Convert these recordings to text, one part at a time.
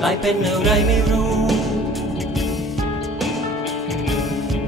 กลายเป็นอะไรไม่รู้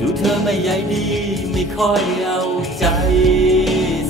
ดูเธอไม่ใยดี ไม่ค่อยเอาใจ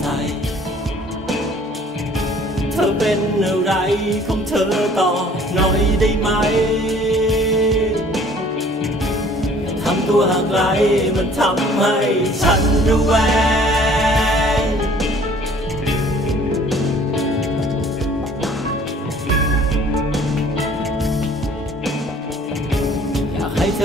ใส่ เธอเป็นอะไรของเธอต่อหน่อยได้ไหมทำตัวห่างไกลมันทำให้ฉันระแวง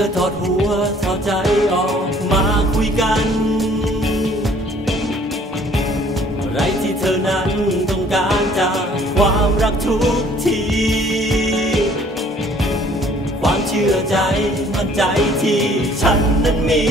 ธอถอดหัวถอดใจออกมาคุยกันอะไรที่เธอนั้นต้องการจากความรักทุกที ความเชื่อใจมั่นใจที่ฉันนั้นมี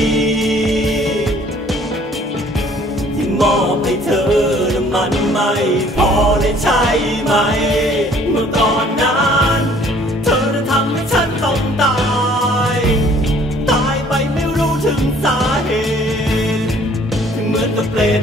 ที่มอบให้เธอนั้นมันไม่พอเลยใช่ไหม เมื่อก่อนนั้น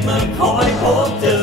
มาคอยพบเจอ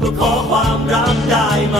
ก็ขอความรักได้ไหม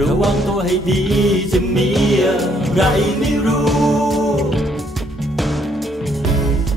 ระวังตัวให้ดีจะมีอะไรไม่รู้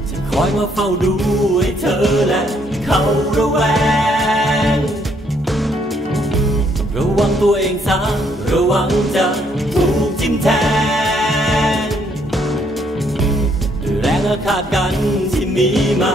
จะคอยมาเฝ้าดูให้เธอและเขาระแวง วังตัวเองซะระวังจะถูกจิ้มแทงด้วยแรงอาฆาตกันที่มีมา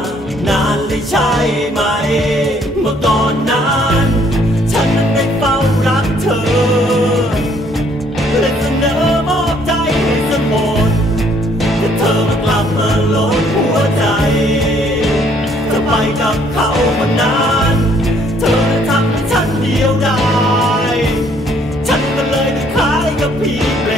นานเลยใช่ไหม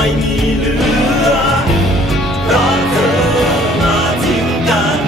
ไม่มีเหลือเพราะเธอมาทิ้งกัน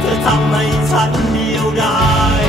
เธอทำให้ฉันเดียวดาย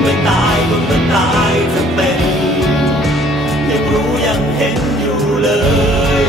ไม่ตายก็เหมือนตายเธอเป็นยังรู้ยังเห็นอยู่เลย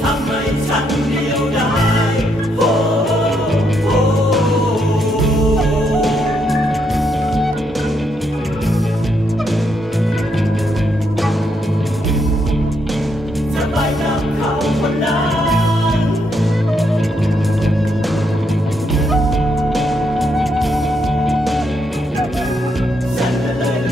เธอทำ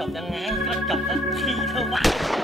จะจบยังไงก็